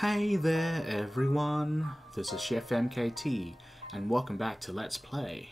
Hey there everyone, this is Chef MKT, and welcome back to Let's Play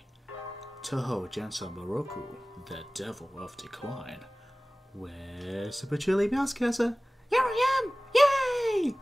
Touhou Gensoumaroku, the Devil of Decline. Where's Super Chili cursor? Here I am! Yay!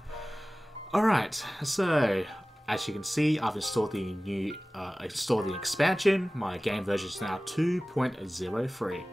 Alright, so as you can see, I've installed the new, uh, installed the expansion. My game version is now 2.03.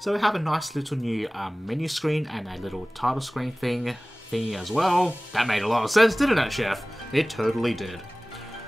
So we have a nice little new um, menu screen and a little title screen thing thingy as well. That made a lot of sense, didn't it, Chef? It totally did.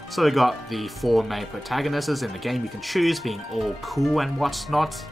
So we got the four main protagonists in the game you can choose, being all cool and whatnot.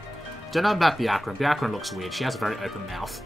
Don't know about Byakuren. Byakuren looks weird. She has a very open mouth.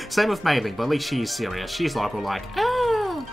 Same with Mei Ling, but at least she's serious. She's like, all like, oh.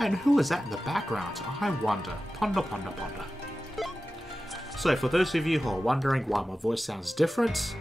And who is that in the background? I wonder. Ponder, ponder, ponder. So for those of you who are wondering why my voice sounds different,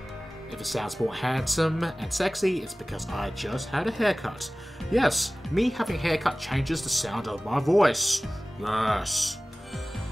if it sounds more handsome and sexy, it's because I just had a haircut. Yes, me having haircut changes the sound of my voice. Yes.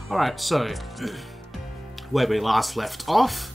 Alright, so, where we last left off,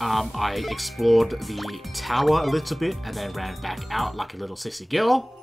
um, I explored the tower a little bit and then ran back out like a little sissy girl.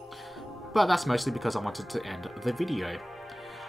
But that's mostly because I wanted to end the video.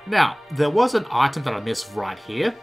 Now, there was an item that I missed right here,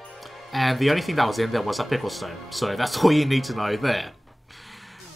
and the only thing that was in there was a pickle stone, so that's all you need to know there.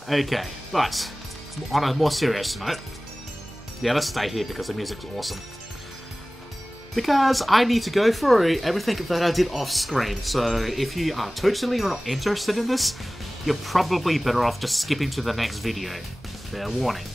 Okay, but on a more serious note, yeah, let's stay here because the music's awesome. Because I need to go through everything that I did off screen, so if you are totally not interested in this, you're probably better off just skipping to the next video. Fair warning.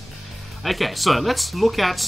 Okay, so let's look at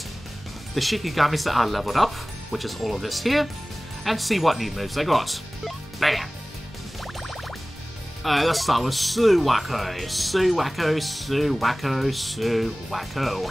the Shikigamis that are leveled up, which is all of this here, and see what new moves they got. Bam! Uh, let's start with Suwako. Suwako, Suwako, Suwako.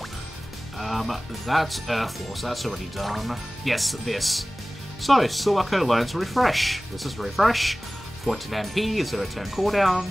Um, that's Earth Force, that's already done. Yes, this. So, Suwako learns Refresh. This is Refresh. 14 MP, 0 turn cooldown,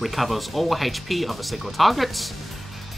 recovers all HP of a single target,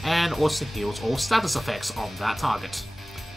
and also heals all status effects on that target.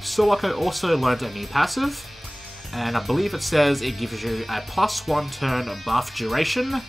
Suwako also learned a new passive, and I believe it says it gives you a plus one turn buff duration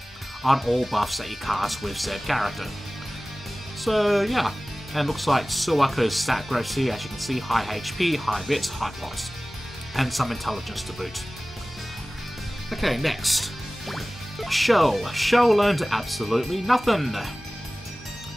on all buffs that you cast with said character. So yeah, and looks like Suwako's stat growth here, as you can see, high HP, high bits, high pots, and some intelligence to boot. Okay, next. Shou. Shou learned absolutely nothing.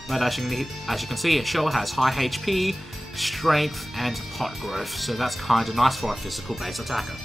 But as you, can, as you can see, Shou has high HP, strength, and pot growth, so that's kinda nice for a physical base attacker.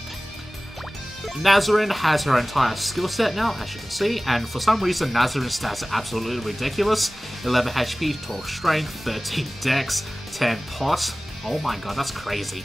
Nazrin has her entire skill set now, as you can see, and for some reason Nazrin's stats are absolutely ridiculous. 11 HP, 12 strength, 13 dex, 10 pot. Oh my god, that's crazy.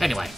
Anyway,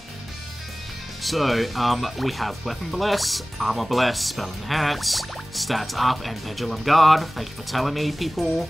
so um, we have Weapon Bless, Armor Bless, Spell Enhance, Stats Up, and Pendulum Guard. Thank you for telling me, people.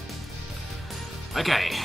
Okay,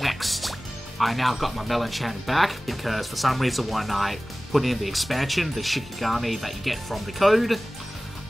next. I now got my Melon Chan back because for some reason when I put in the expansion, the Shikigami that you get from the code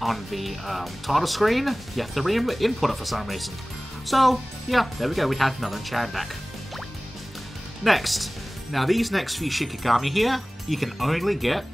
on the um, title screen, you have to re-input it for some reason. So, yeah, there we go, we have Melon Chan back. Next, now these next few Shikigami here, you can only get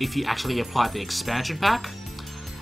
if you actually apply the expansion pack,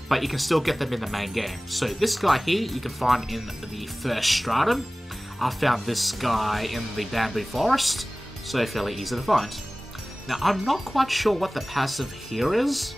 but you can still get them in the main game. So this guy here, you can find in the first stratum. I found this guy in the bamboo forest, so fairly easy to find. Now, I'm not quite sure what the passive here is,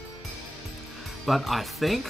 but I think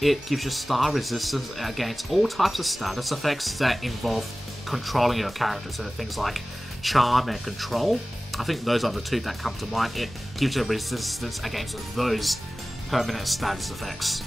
it gives you star resistance against all types of status effects that involve controlling your character. So things like charm and control. I think those are the two that come to mind. It gives you resistance against those permanent status effects.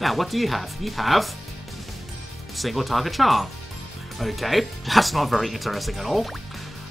Now, what do you have? You have single target charm. Okay, that's not very interesting at all.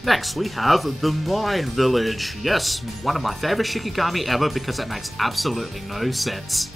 Next, we have the Mine Village. Yes, one of my favorite Shikigami ever because it makes absolutely no sense.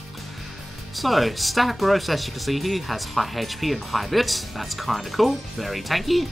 So, stat growth, as you can see here, has high HP and high bit. That's kinda cool. Very tanky.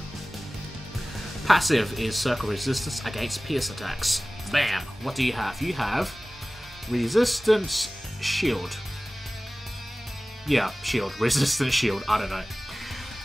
Passive is circle resistance against pierce attacks. Bam! What do you have? You have resistance shield. Yeah, shield. Resistance shield. I don't know.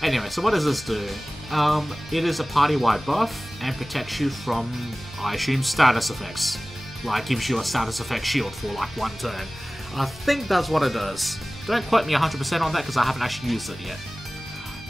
Anyway, so what does this do? Um, it is a party-wide buff and protects you from, I assume, status effects. Like, gives you a status effect shield for, like, one turn. I think that's what it does. Don't quote me 100% on that because I haven't actually used it yet.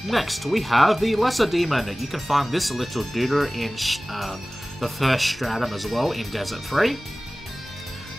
Next, we have the Lesser Demon. You can find this little duder in um, the first stratum as well in Desert 3.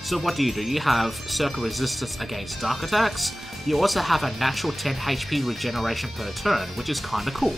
So what do you do? You have circle resistance against dark attacks. You also have a natural 10 HP regeneration per turn, which is kinda cool.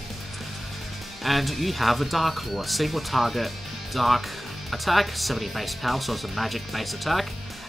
And you have a Dark Law, single target dark attack, 70 base power, so it's a magic base attack,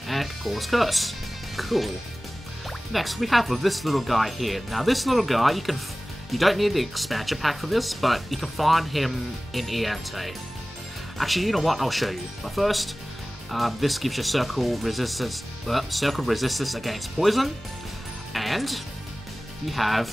and cause curse. Cool. Next, we have this little guy here. Now, this little guy, you can you don't need the expansion pack for this, but you can find him in Iante. Actually, you know what? I'll show you. But first, um, this gives you circle resistance, uh, circle resistance against poison, and you have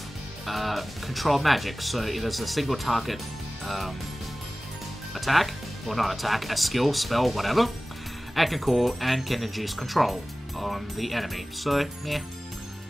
uh, control magic. So it is a single target um, attack, or not attack, a skill, spell, whatever, and can call and can induce control on the enemy. So yeah,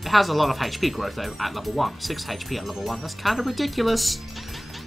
it has a lot of HP growth though at level 1. 6 HP at level 1, that's kind of ridiculous.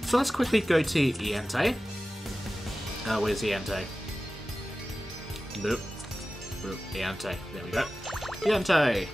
So let's quickly go to Iante. Uh, where's Iante? Boop. Boop. Iante. There we go. Iante!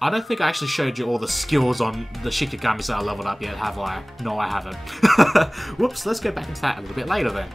I don't think I actually showed you all the skills on the Shikigami's that I leveled up yet, have I? No, I haven't. Whoops, let's go back into that a little bit later then.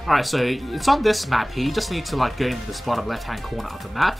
Alright, so it's on this map here. You just need to like go into this bottom left-hand corner of the map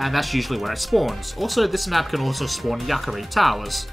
and that's usually where it spawns. Also, this map can also spawn Yakari Towers.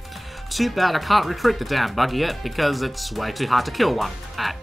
Too bad I can't recruit the damn buggy yet, because it's way too hard to kill one at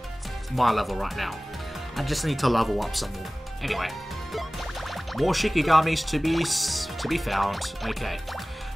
my level right now. I just need to level up some more. Anyway, more Shikigamis to be to be found. Okay,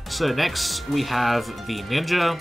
so next we have the Ninja.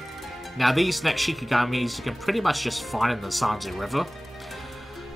Now these next Shikigamis you can pretty much just find in the Sanzu River.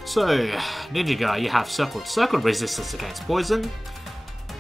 So, Ninja guy, you have circle circle resistance against poison,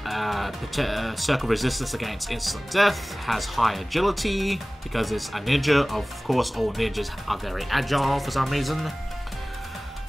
uh, uh, circle resistance against instant death, has high agility, because it's a ninja. Of course, all ninjas are very agile for some reason.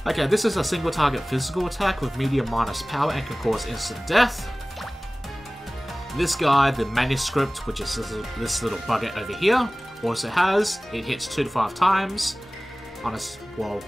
Okay, this is a single target physical attack with medium minus power and can cause instant death. This guy, the manuscript, which is this little bugger over here, also has, it hits 2 to 5 times on a, well,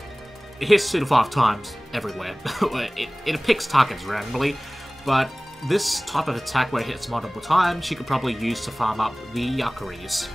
it hits 2 to 5 times everywhere. it, it picks targets randomly, but this type of attack where it hits multiple times, you could probably use to farm up the Yakuris.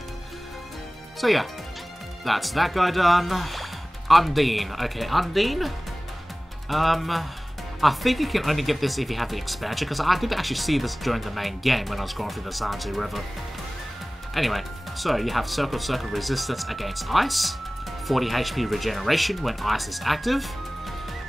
So yeah, that's that guy done. Undine. Okay, Undine. Um, I think you can only get this if you have the expansion, because I did actually see this during the main game when I was going through the Sanzu River. Anyway, so you have Circle Circle Resistance against Ice, 40 HP regeneration when Ice is active,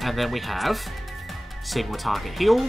and then we have Single Target Heal,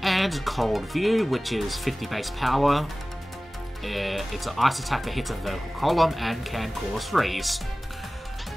and Cold View, which is 50 base power. Uh, it's an ice attack that hits a vertical column and can cause freeze.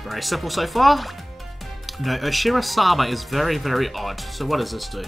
Very simple so far. No, Oshira-sama is very, very odd. So what does this do?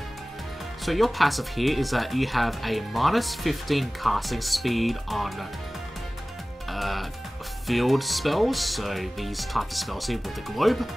So your passive here is that you have a minus 15 casting speed on uh, field spells, so these types of spells here with the globe.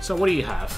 So what do you have?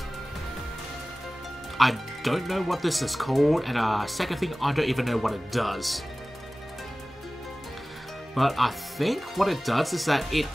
I don't know what this is called, and uh, second thing, I don't even know what it does. But I think what it does is that it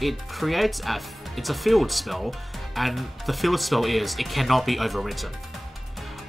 it creates a it's a field spell, and the field spell is it cannot be overwritten.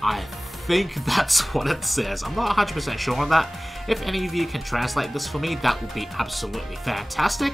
I think that's what it says. I'm not 100% sure on that. If any of you can translate this for me, that would be absolutely fantastic.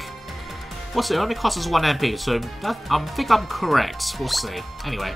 Also, it only costs us 1 MP, so that, I think I'm correct. We'll see. Anyway,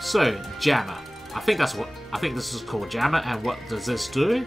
so, Jammer. I think that's what, I think this is called Jammer, and what does this do?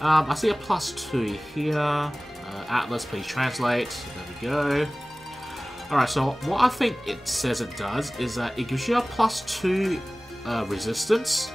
Um, I see a plus two here. Uh, Atlas, please translate. There we go. Alright, so what I think it says it does is that it gives you a plus two uh, resistance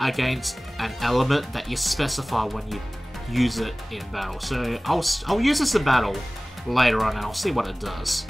against an element that you specify when you use it in battle. So I'll, I'll use this in battle later on and I'll see what it does.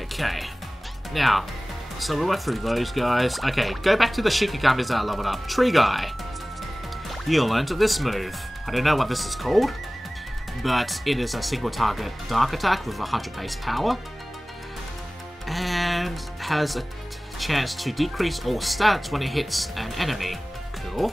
Okay. Now, so we went through those guys. Okay, go back to the Shikigamis that I leveled up. Tree Guy. You learned this move. I don't know what this is called, but it is a single target dark attack with 100 base power. And has a chance to decrease all stats when it hits an enemy. Cool.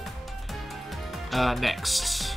Uh, next.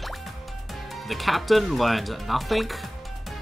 The captain learned nothing.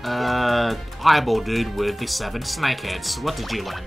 Uh, eyeball dude with the seven snakeheads. What did you learn?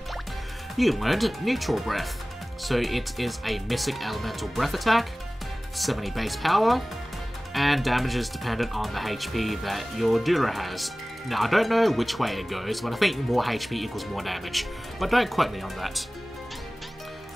You learned Neutral Breath. So it is a Mystic Elemental Breath attack, 70 base power, and damage is dependent on the HP that your Dura has. Now, I don't know which way it goes, but I think more HP equals more damage. But don't quote me on that.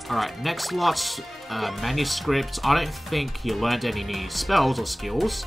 Alright, next lot, uh, manuscript. I don't think you learned any new spells or skills,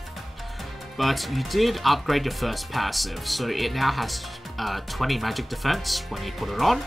but you did upgrade your first passive, so it now has uh, 20 magic defense when you put it on.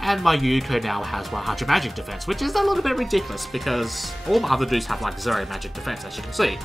And my Yuko now has 100 magic defense, which is a little bit ridiculous because all my other dudes have like 0 magic defense, as you can see.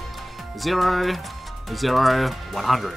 0, 0, 100.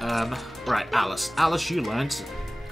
Um, right, Alice. Alice, you learned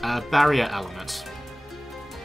uh, Barrier Element.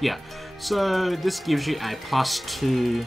Yeah, so this gives you a plus 2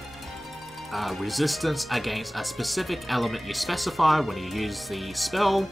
uh, resistance against a specific element you specify when you use the spell,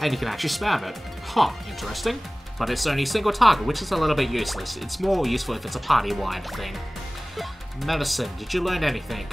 and you can actually spam it. Huh, interesting. But it's only single target, which is a little bit useless. It's more useful if it's a party-wide thing. Medicine, did you learn anything?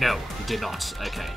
No, he did not. Okay.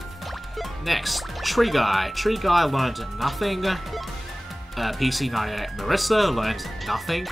Next, Tree Guy. Tree Guy learned nothing. Uh, PC98 Marisa learned nothing.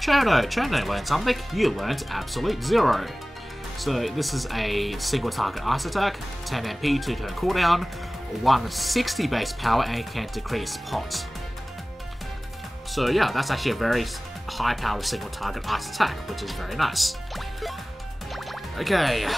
Chono, Chono learned something. You learned absolute zero. So this is a single target ice attack, 10 MP, 2 turn cooldown, 160 base power, and can decrease pot. So yeah, that's actually a very high power single target ice attack, which is very nice. Okay,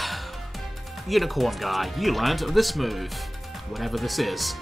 Unicorn Guy, you learned this move, whatever this is.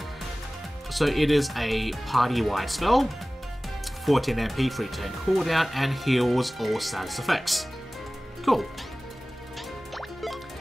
So it is a party-wide spell, 14 MP, 3 turn cooldown, and heals all status effects. Cool.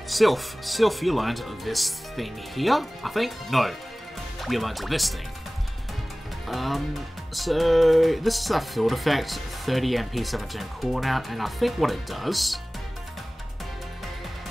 Sylph. Sylph, you learned this thing here, I think? No. You learned this thing. Um, so this is a field effect, 30 MP, 7 turn cooldown, and I think what it does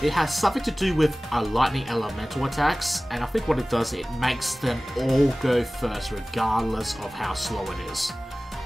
it has something to do with uh, lightning elemental attacks, and I think what it does, it makes them all go first, regardless of how slow it is.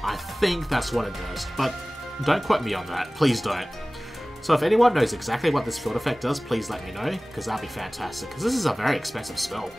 I think that's what it does, but don't quote me on that. Please don't. So if anyone knows exactly what this field effect does, please let me know, because that'd be fantastic, because this is a very expensive spell.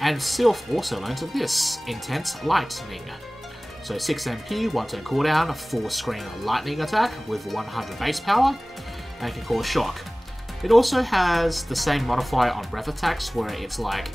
And Sylph also learned this, Intense Lightning. So 6 MP, 1 turn cooldown, full screen lightning attack with 100 base power, and can cause shock. It also has the same modifier on breath attacks, where it's like,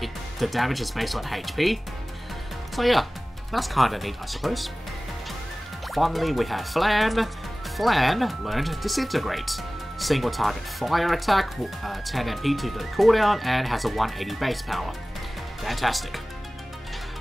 it, the damage is based on HP. So yeah, that's kinda neat, I suppose. Finally, we have Flan. Flan learned Disintegrate. Single target fire attack, uh, 10 MP to the cooldown, and has a 180 base power. Fantastic.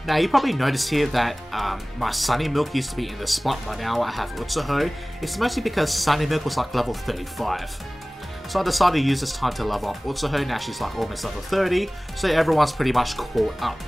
Now, you probably noticed here that um, my Sunny Milk used to be in the spot, but now I have Utsuho. It's mostly because Sunny Milk was like level 35. So I decided to use this time to level up Utsuho, now she's like almost level 30, so everyone's pretty much caught up.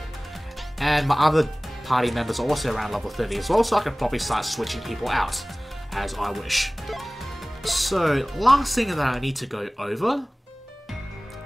And my other party members are also around level 30 as well, so I can probably start switching people out, as I wish. So, last thing that I need to go over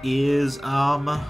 is, um,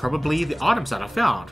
probably the items that I found.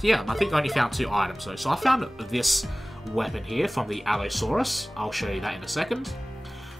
Yeah, I think I only found two items though. So I found this weapon here from the Allosaurus. I'll show you that in a second.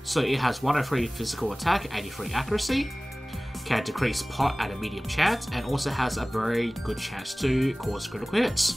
So it has 103 physical attack, 83 accuracy, can decrease pot at a medium chance, and also has a very good chance to cause critical hits.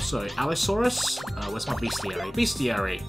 So Allosaurus, uh, where's my bestiary? Bestiary.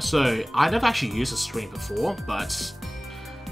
So I never actually used a stream before, but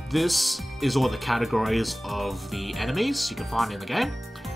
this is all the categories of the enemies you can find in the game,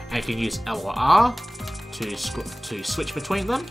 and you can use L or R to, to switch between them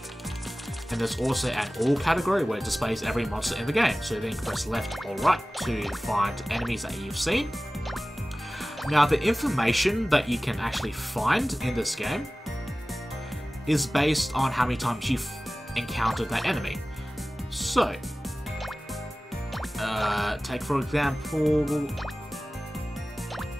and there's also an all category where it displays every monster in the game. So then you press left or right to find enemies that you've seen. Now the information that you can actually find in this game is based on how many times you've encountered that enemy. So, uh, take for example,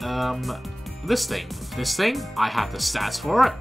um, this thing. This thing, I have the stats for it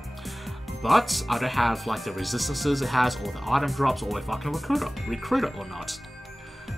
but I don't have like the resistances it has or the item drops or if I can recruit it, recruit it or not.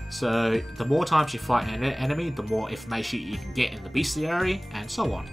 So the more times you fight an enemy, the more information you can get in the bestiary and so on.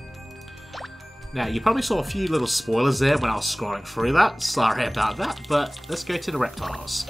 Now you probably saw a few little spoilers there when I was scrolling through that, sorry about that, but let's go to the reptiles.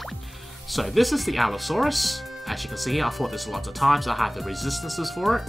So this is the Allosaurus. As you can see I fought this lots of times, I have the resistances for it.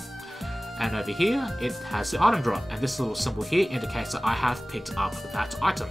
And over here, it has the item drop, and this little symbol here indicates that I have picked up that item.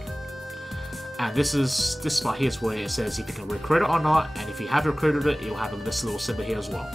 And this is this spot here is where it says if you can recruit it or not, and if you have recruited it, you'll have this little symbol here as well.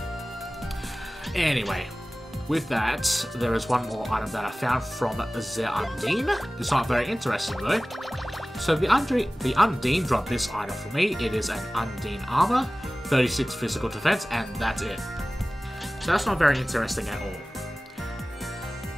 Anyway, with that, there is one more item that I found from the Undine. It's not very interesting though. So the Undine, the Undine dropped this item for me. It is an Undine armor, 36 physical defense, and that's it. So that's not very interesting at all.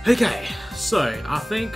Okay, so I think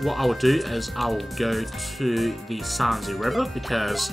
what I will do is I will go to the Sanzu River because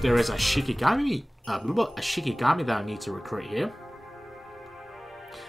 there is a Shikigami, uh, a Shikigami that I need to recruit here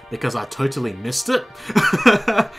because I totally missed it.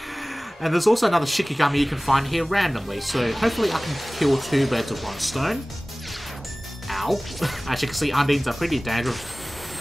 and there's also another Shikigami you can find here randomly, so hopefully I can kill two birds with one stone. Ow. As you can see, Undines are pretty dangerous.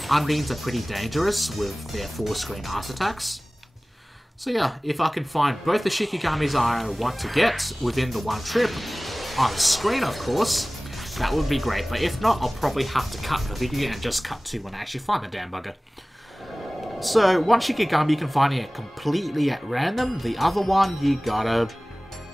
Undines are pretty dangerous with their four-screen ice attacks. So yeah, if I can find both the Shikigamis I want to get within the one trip, on screen of course, that would be great. But if not, I'll probably have to cut the video and just cut to when I actually find the damn bugger. So, one Shikigami you can find here completely at random. The other one, you gotta...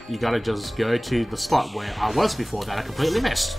You gotta just go to the spot where I was before that I completely missed.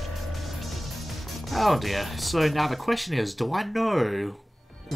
Oh dear. So now the question is, do I know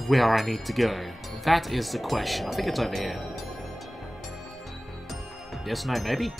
where I need to go? That is the question. I think it's over here. Yes, no, maybe?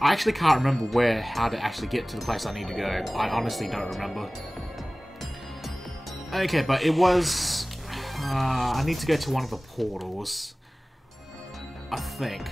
I actually can't remember where, how to actually get to the place I need to go. I honestly don't remember. Okay, but it was... Uh, I need to go to one of the portals. I think.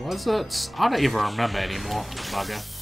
Was it? I don't even remember anymore, bugger.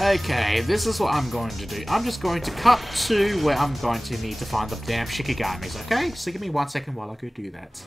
Okay, this is what I'm going to do. I'm just going to cut to where I'm going to need to find the damn Shikigamis, okay? So give me one second while I go do that.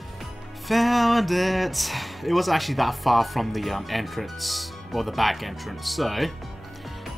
Found it! It wasn't actually that far from the um, entrance, or the back entrance, so...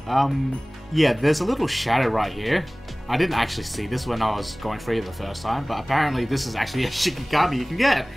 Um, yeah, there's a little shadow right here. I didn't actually see this when I was going through the first time, but apparently this is actually a Shikigami you can get.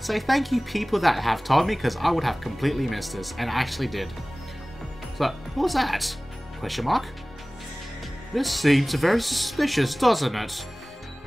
So thank you people that have told me, because I would have completely missed this, and I actually did. So, what was that? Question mark? This seems very suspicious, doesn't it?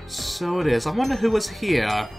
So it is. I wonder who was here.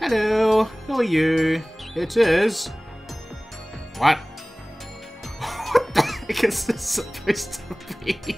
Hello, who are you? It is... What? I guess this supposed to be?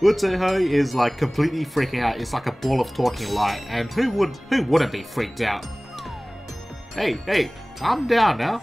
Utsuho is like completely freaking out. It's like a ball of talking light, and who would who wouldn't be freaked out? Hey, hey, calm down now.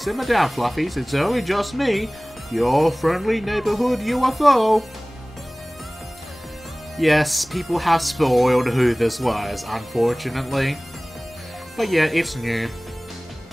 Simmer down, Fluffies. It's only just me, your friendly neighborhood UFO. Yes, people have spoiled who this was, unfortunately. But yeah, it's new.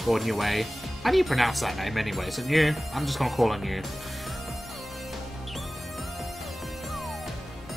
Or New A. How do you pronounce that name anyway? Is it New? I'm just gonna call it New.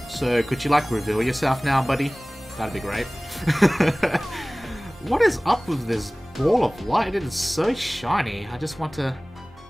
So, could you like reveal yourself now, buddy? That'd be great. what is up with this ball of light? It is so shiny. I just want to...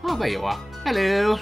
Oh, there you are. Hello!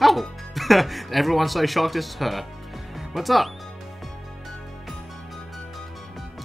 Oh! Everyone's so shocked it's her. What's up?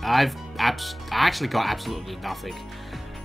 I've abs I actually got absolutely nothing.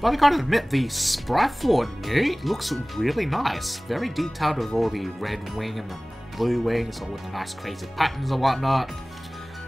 But I gotta admit, the sprite for new looks really nice. Very detailed with all the red wing and the blue wings, all with the nice crazy patterns and whatnot.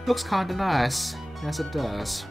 Looks kinda nice. Yes, it does.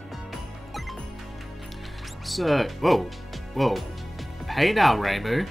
So, whoa, whoa. Hey now, Reimu.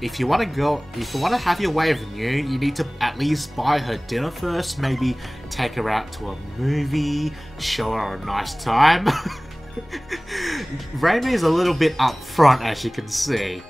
If you want to go, if you want to have your way with New, you need to at least buy her dinner first. Maybe take her out to a movie, show her a nice time. Reimu is a little bit up front, as you can see.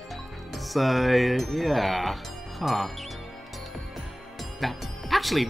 So, yeah. Huh. Now, actually,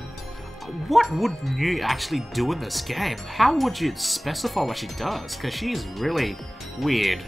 what would New actually do in this game? How would you specify what she does? Because she's really weird.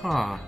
Huh.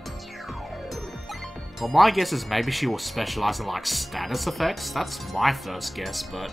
Well, my guess is maybe she will specialize in, like, status effects. That's my first guess, but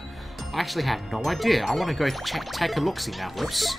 I actually have no idea. I want to go check, take a look-see now. Whoops.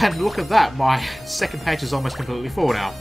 And look at that, my second page is almost completely full now.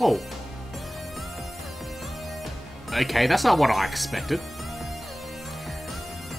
Oh. Okay, that's not what I expected.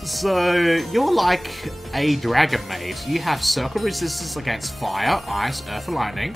So, you're like a Dragon Maid. You have circle resistance against fire, ice, earth, and lightning.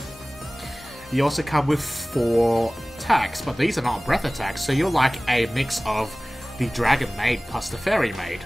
You also come with four attacks, but these are not breath attacks, so you're like a mix of the Dragon Maid plus the Fairy Maid.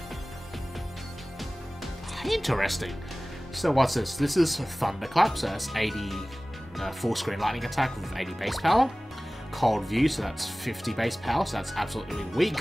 Interesting. So what's this? This is Thunderclap, so that's 80 uh, full screen lightning attack with 80 base power. Cold View, so that's 50 base power, so that's absolutely weak.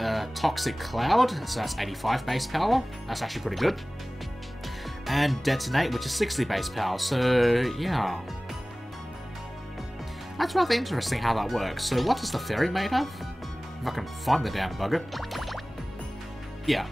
Uh, Toxic Cloud, so that's 85 base power. That's actually pretty good. And Detonate, which is 60 base power, so yeah. That's rather interesting how that works. So what does the Fairy made have? If I can find the damn bugger. Yeah.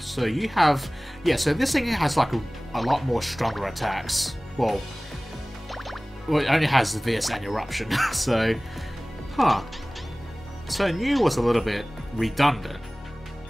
So you have... Yeah, so this thing has like a, a lot more stronger attacks. Well, well, it only has this and Eruption, so... Huh. So New was a little bit redundant.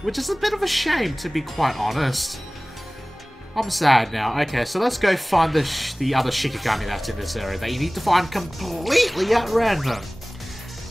Which is a bit of a shame, to be quite honest. I'm sad now. Okay, so let's go find the the other Shikigami that's in this area that you need to find completely at random.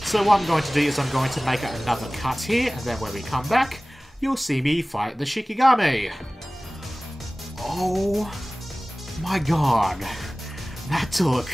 So what I'm going to do is I'm going to make another cut here, and then when we come back, you'll see me fight the Shikigami. Oh my god. That took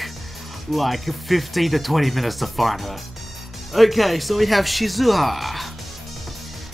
like 15 to 20 minutes to find her. Okay, so we have Shizuha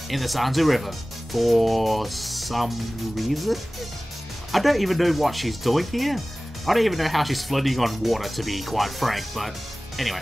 in the Sanzu River for some reason. I don't even know what she's doing here. I don't even know how she's floating on water, to be quite frank, but anyway.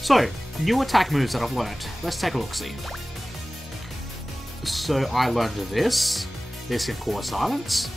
So, new attack moves that I've learned. Let's take a look-see. So, I learned this. This can cause silence.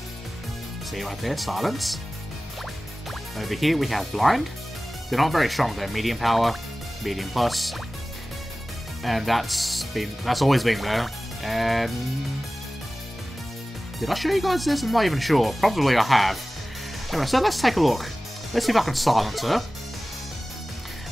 See right there, silence. Over here we have blind. They're not very strong though. Medium power, medium plus. And that's been that's always been there. And did I show you guys this? I'm not even sure. Probably I have. Anyway, so let's take a look. Let's see if I can silence her.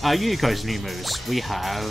Uh, Yumiko's new moves. We have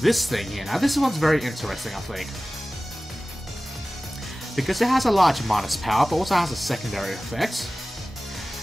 this thing here. Now, this one's very interesting, I think. Because it has a large minus power, but also has a secondary effect.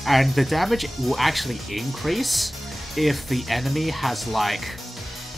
And the damage will actually increase if the enemy has, like,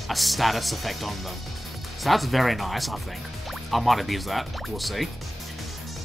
a status effect on them. So that's very nice, I think. I might abuse that. We'll see.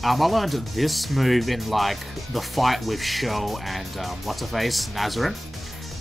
Um, I learned this move in, like, the fight with Sho and, um, what's-her-face, Nazrin.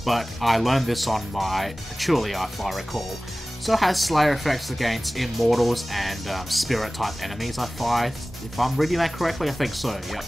But I learned this on my Patchouli, if I recall. So it has Slayer effects against Immortals and um, Spirit-type enemies, I fight. If I'm reading that correctly, I think so, yep.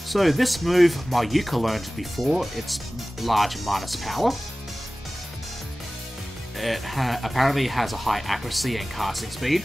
So this move, Mayuka learned before, it's large minus power. It ha apparently has a high accuracy and casting speed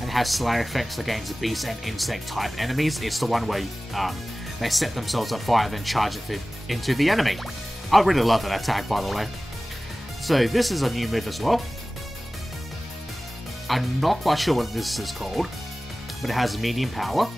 and has Slayer effects against beast and insect type enemies. It's the one where um, they set themselves on fire then charge it into the enemy. I really love that attack, by the way. So this is a new move as well. I'm not quite sure what this is called, but it has medium power,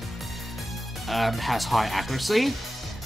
um, has high accuracy,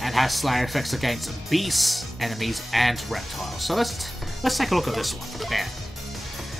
and has Slayer effects against beasts, enemies, and reptiles. So let's let's take a look at this one. There.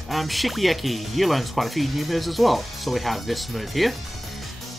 Um, Shikigeki, you learned quite a few new moves as well. So we have this move here.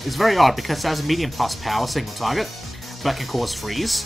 It's very odd because it has a medium plus power, single target, but can cause freeze.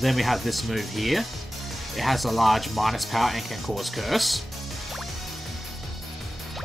Then we have this move here. It has a large minus power and can cause curse.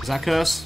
Is that curse?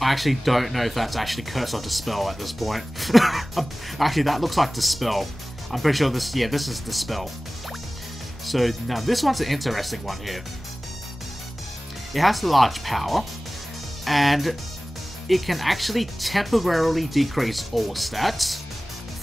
I actually don't know if that's actually curse or dispel at this point. actually, that looks like dispel. I'm pretty sure this, yeah, this is dispel. So now this one's an interesting one here. It has large power, and it can actually temporarily decrease all stats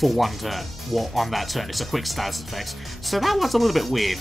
for one turn. Well, on that turn, it's a quick stats effect. So that one's a little bit weird.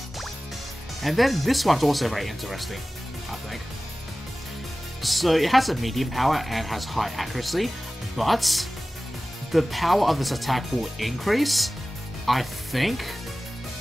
And then this one's also very interesting. So it has a medium power and has high accuracy, but the power of this attack will increase, I think,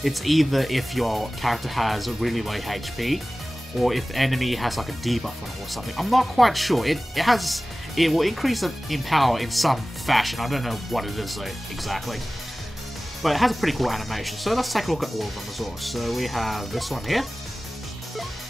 it's either if your character has really low HP, or if the enemy has like a debuff on it or something. I'm not quite sure. It, it has it will increase in power in some fashion. I don't know what it is though exactly. But it has a pretty cool animation. So let's take a look at all of them as well. So we have this one here.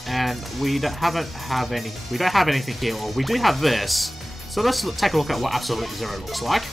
And we don't haven't have any we don't have anything here, or we do have this. So let's take a look at what Absolute Zero looks like.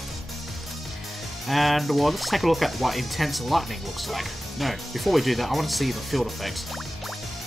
And well let's take a look at what Intense Lightning looks like. No, before we do that, I want to see the field effects.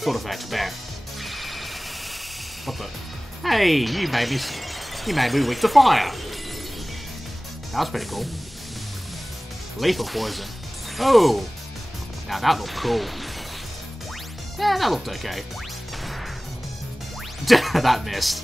Field effect, bam. What the? Hey, you made me, you made me weak to fire. That was pretty cool. Lethal poison. Oh, now that looked cool. Yeah, that looked okay. that missed.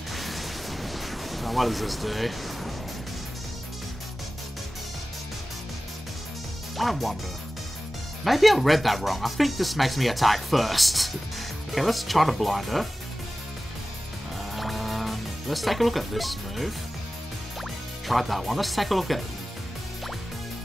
Now what does this do? I wonder. Maybe I read that wrong. I think this makes me attack first. okay, let's try to blind her. let's take a look at this move. Tried that one. Let's take a look at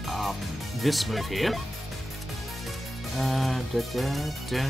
um, this move here. Uh, da, da, da,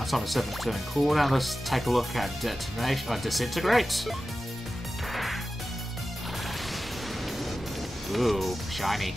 That's on a 7 turn cooldown. Let's take a look at detonation, uh, disintegrate. Ooh, shiny.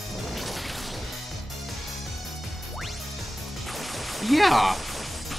Yeah!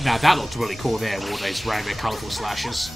Now that looked really cool there with all those rainbow colourful slashes.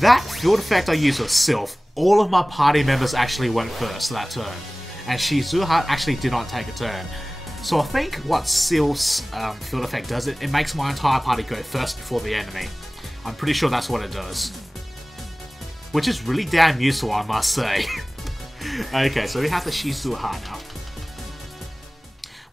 That field effect I used with Sylph, all of my party members actually went first that turn. And Shizuha actually did not take a turn. So I think what Sylph's um, field effect does, it, it makes my entire party go first before the enemy. I'm pretty sure that's what it does. Which is really damn useful, I must say. okay, so we have the Shizuha now.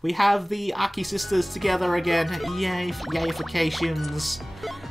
We have the Aki sisters together again. Yay, yayifications.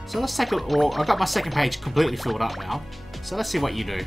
So let's take a. Oh, I've got my second page completely filled up now. So let's see what you do.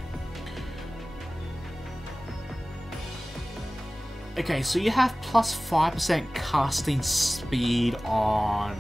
Okay, so you have plus 5% casting speed on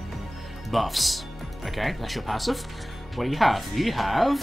buffs. Okay, that's your passive. What do you have? You have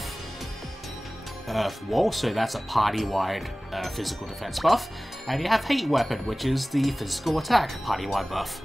Earth Wall, so that's a party-wide uh, physical defense buff. And you have Heat Weapon, which is the physical attack party-wide buff.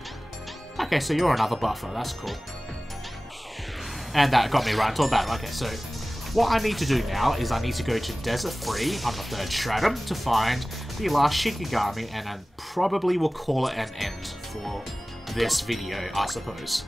Okay, so you're another buffer, that's cool. And that got me right into a battle. Okay, so what I need to do now is I need to go to Desert Free on the third stratum to find the last Shikigami, and I probably will call it an end for this video, I suppose.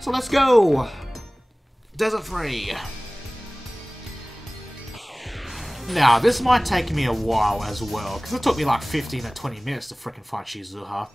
So let's go! Desert Free! Now, this might take me a while as well, because it took me like 15 or 20 minutes to freaking fight Shizuha.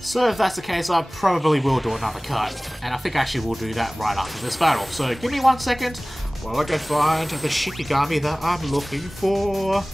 So if that's the case, I probably will do another cut, and I think I actually will do that right after this battle. So give me one second while I go find the Shikigami that I'm looking for.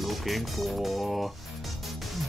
Looking for...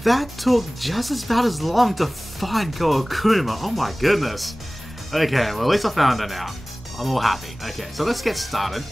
That took just as about as long to find Koakuma. Oh my goodness. Okay, well at least I found her now. I'm all happy. Okay, so let's get started.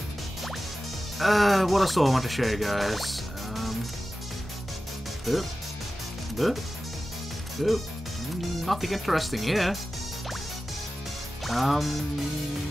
Uh, what else do I want to show you guys? Um, boop, boop, boop. Nothing interesting here. Um.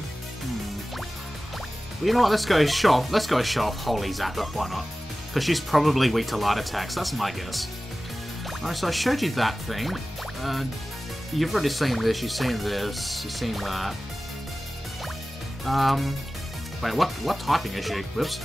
You know what? Let's go shop. Let's go shop Holy Zapper. Why not? Because she's probably weak to light attacks. That's my guess. Alright, so I showed you that thing. Uh, you've already seen this. You've seen this. You've seen that. Um, Wait, what what typing is she? Whoops.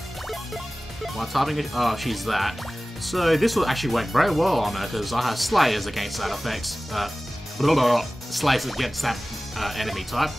What typing is Oh, she's that. So this will actually work very well on her, because I have Slayers against that effect. Uh, blah, blah, Slayers against that uh, enemy type.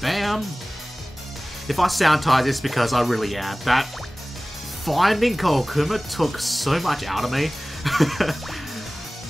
Bam! If I sound tired, it's because I really am. That finding Koakuma took so much out of me.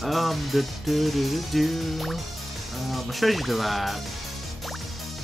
um, do, do, do, do, um, I showed you that.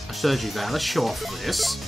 I showed you that. Let's show off this.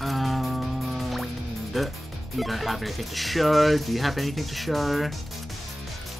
And you don't have anything to show. Do you have anything to show?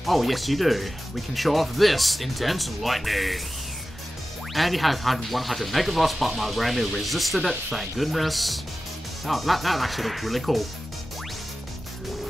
Oh, yes, you do. We can show off this Intense Lightning. And you have 100 megavolts, but my Rami resisted it, thank goodness. Oh, that, that actually looked really cool.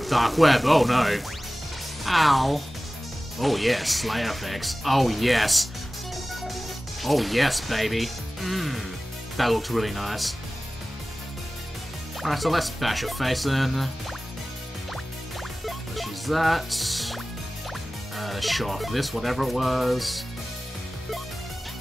Dark Web, oh no. Ow. Oh yes, Slayer effects. Oh yes. Oh yes, baby. Mmm. That looked really nice. Alright, so let's bash her face in. Let's that. Uh, show off this, whatever it was.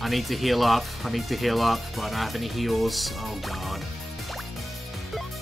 I need to heal up. I need to heal up, but I don't have any heals. Oh god.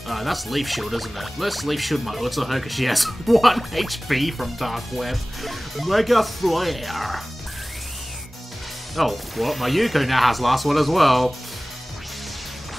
Uh, that's Leaf Shield, isn't it? Let's Leaf Shield my Utsuho because she has 1 HP from Dark Web. Mega Flare! Oh, well, my Yuko now has last one as well.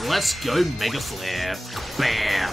Let's go Mega Flare. Bam.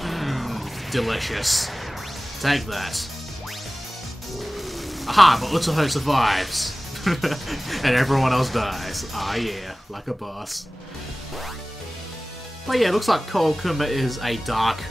Mmm, delicious. Take that. Aha, but Utsuho survives. and everyone else dies. Ah yeah, like a boss. But yeah, looks like Koakuma is a dark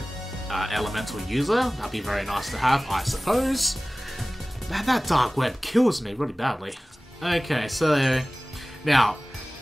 uh, elemental user. That'd be very nice to have, I suppose. Man, that dark web kills me really badly. Okay, so... Now,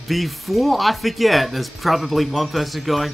before I forget, there's probably one person going,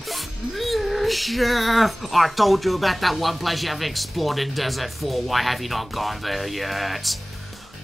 Chef, I told you about that one place you haven't explored in Desert 4. Why have you not gone there yet?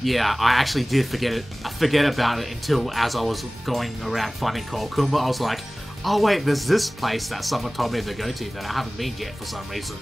Yeah, I actually did forget it. I forget about it until as I was going around finding Kuma. I was like, oh wait, there's this place that someone told me to go to that I haven't been yet for some reason.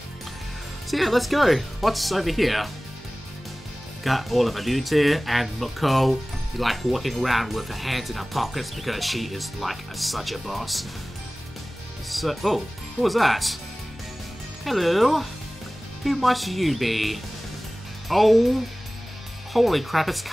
So yeah, let's go. What's over here? Got all of my here, and Mokou, like walking around with her hands in her pockets because she is like a, such a boss. So, oh, who was that? Hello? Who might you be? Oh, holy crap, it's.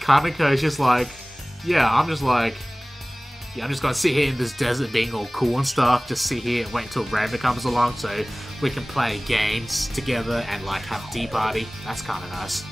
Kanako is just like, yeah, I'm just like, yeah, I'm just gonna sit here in this desert being all cool and stuff, just sit here and wait until Randa comes along so we can play games together and like have tea party. That's kinda nice.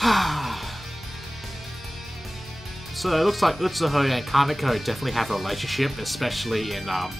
so it looks like Utsuho and Kanako definitely have a relationship, especially in um,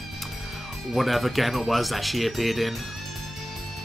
whatever game it was that she appeared in.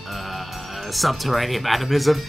Uh, Subterranean Animism.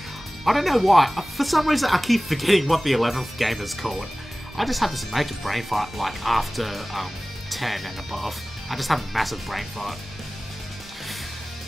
I don't know why. For some reason, I keep forgetting what the 11th game is called. I just have this major brain fart like after um, 10 and above. I just have a massive brain fart.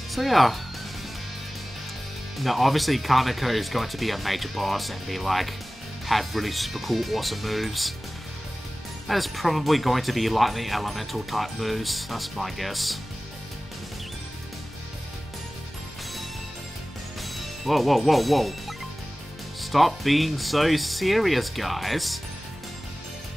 So yeah. Now obviously Kanako is going to be a major boss and be like, have really super cool awesome moves. That is probably going to be lightning elemental type moves, that's my guess. Whoa, whoa, whoa, whoa. Stop being so serious, guys.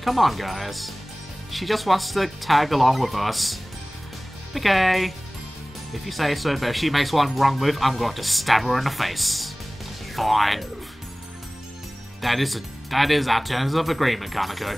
Come on, guys. She just wants to tag along with us. Okay. If you say so, but if she makes one wrong move, I'm going to stab her in the face. Fine. That is a, that is our terms of agreement, Kanako.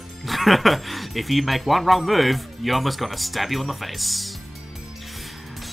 if you make one wrong move, Youmu's gonna stab you in the face.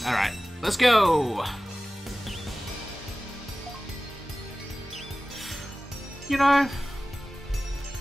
Alright, let's go! You know,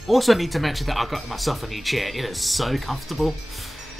also need to mention that I got myself a new chair. It is so comfortable.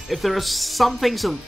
If there are some things in,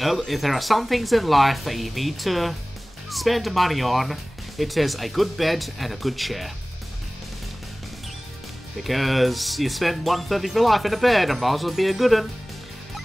if there are some things in life that you need to spend money on, it is a good bed and a good chair. Because you spend one third of your life in a bed, and might as well be a good one.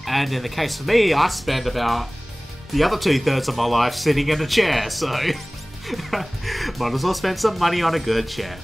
And in the case of me, I spend about the other two thirds of my life sitting in a chair, so might as well spend some money on a good chair.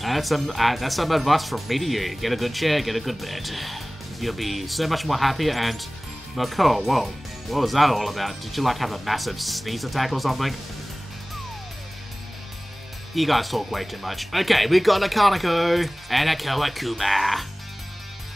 That's some uh, that's some advice from me to you. Get a good chair, get a good bed. You'll be so much more happier and Mokou, whoa, what was that all about? Did you like have a massive sneeze attack or something? You guys talk way too much. Okay, we got a Kanako and a Kawakuma.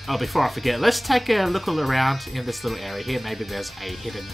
Oh, before I forget, let's take a look around in this little area here. Maybe there's a hidden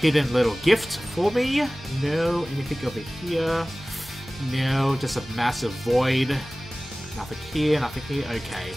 hidden little gift for me. No, anything over here? No, just a massive void. Nothing here, nothing here. Okay.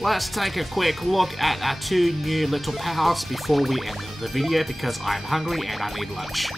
Let's take a quick look at our two new little pals before we end the video because I'm hungry and I need lunch.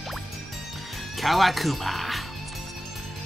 Kawakuma.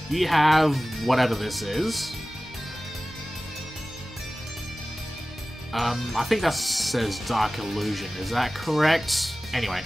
You have whatever this is. Um, I think that says Dark Illusion, is that correct? Anyway,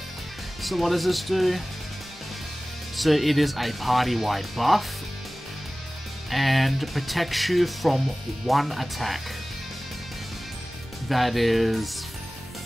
so what does this do? So it is a party-wide buff and protects you from one attack that is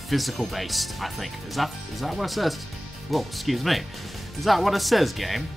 physical based, I think. Is that is that what it says? Well, excuse me. Is that what it says, game?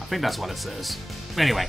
I think that's what it says. Anyway.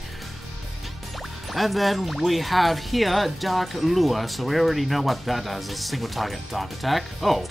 And then we have here Dark Lure, so we already know what that does. It's a single target dark attack. Oh,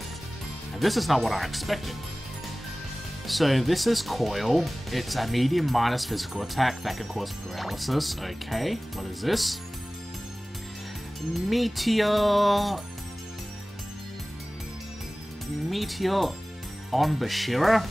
and this is not what I expected. So this is Coil. It's a medium minus physical attack that can cause paralysis. Okay, what is this? Meteor... Meteor Onbashira?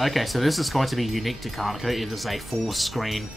Okay, so this is going to be unique to Kanako. It is a full screen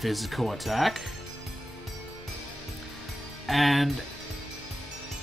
physical attack. And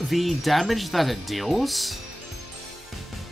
the damage that it deals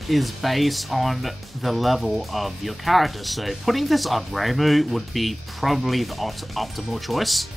is based on the level of your character. So putting this on Reimu would be probably the opt optimal choice,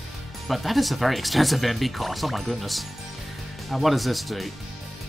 but that is a very expensive MB cost, oh my goodness. And what does this do?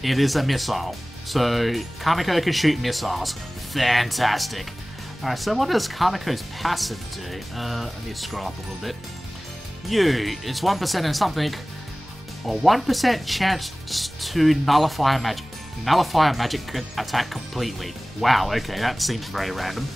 It is a missile. So Kanako can shoot missiles. Fantastic. Alright, so what does Kanako's passive do? Uh, let me scroll up a little bit. You, it's 1% in something, or 1% chance to nullify a magic nullify a magic attack completely. Wow, okay, that seems very random.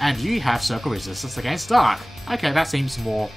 And you have circle resistance against dark. Okay, that seems more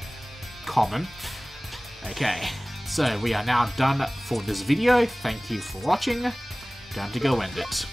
common. Okay, so we are now done for this video. Thank you for watching. Time to go end it.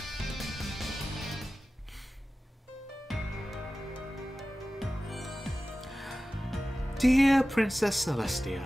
Dear Princess Celestia,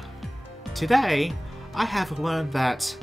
Today, I have learned that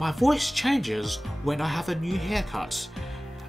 my voice changes when I have a new haircut.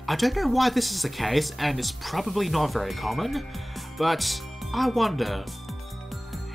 I don't know why this is the case, and it's probably not very common, but I wonder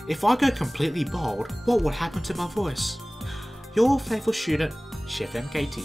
if I go completely bald, what would happen to my voice? Your faithful student, Chef MKT.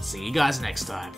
See you guys next time.